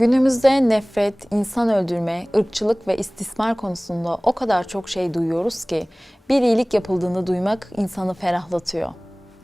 Günümüzde nefret, insan öldürme, ırkçılık ve istismar konusunda o kadar çok şey duyuyoruz ki bir iyilik yapıldığını duymak insanı ferahlatıyor.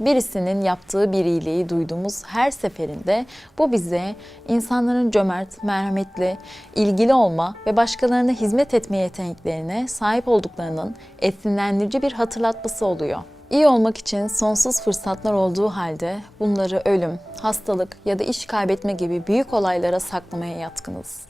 Birisinin yaptığı bir iyiliği duyduğumuz her seferinde bu bize insanların cömert, merhametli, ilgili olma ve başkalarına hizmet etme yeteneklerine sahip olduklarının esinlendirici bir hatırlatması oluyor. İyi olmak için sonsuz fırsatlar olduğu halde bunları ölüm, hastalık ya da iş kaybetme gibi büyük olaylara saklamaya yatkınız.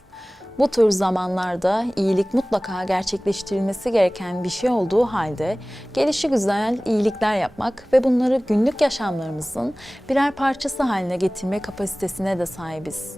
Bu tür zamanlarda iyilik mutlaka gerçekleştirilmesi gereken bir şey olduğu halde gelişi güzel iyilikler yapmak ve bunları günlük yaşamlarımızın birer parçası haline getirme kapasitesine de sahibiz.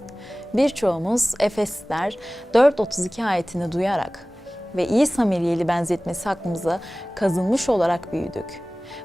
Birçoğumuz Efesler 4.32 ayetini duyarak ve iyi Samiriyeli benzetmesi aklımıza kazınmış olarak büyüdük.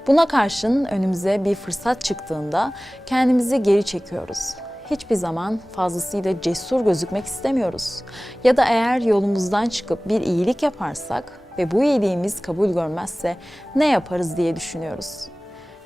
Buna karşın önümüze bir fırsat çıktığında kendimizi geri çekiyoruz. Hiçbir zaman fazlasıyla cesur gözükmek istemiyoruz. Ya da eğer yolumuzdan çıkıp bir iyilik yaparsak ve bu iyiliğimiz kabul görmezse ne yaparız diye düşünüyoruz.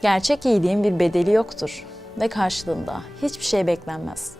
Gerçek iyiliğin bir bedeli yoktur ve karşılığında hiçbir şey beklenmez.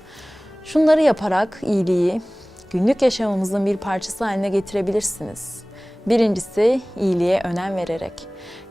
Şunları yaparak iyiliği günlük yaşamımızın bir parçası haline getirebilirsiniz. Birincisi iyiliğe önem vererek.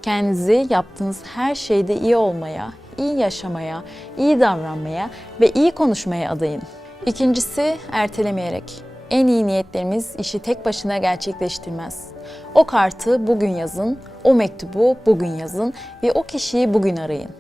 Kendinizi yaptığınız her şeyde iyi olmaya, iyi yaşamaya, iyi davranmaya ve iyi konuşmaya adayın. İkincisi ertelemeyerek. En iyi niyetlerimiz işi tek başına gerçekleştirmez. O kartı bugün yazın, o mektubu bugün yazın ve o kişiyi bugün arayın.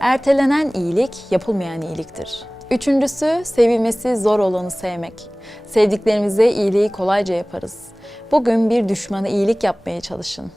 Ertelenen iyilik yapılmayan iyiliktir. Üçüncüsü sevilmesi zor olanı sevmek. Sevdiklerimize iyiliği kolayca yaparız. Bugün bir düşmana iyilik yapmaya çalışın.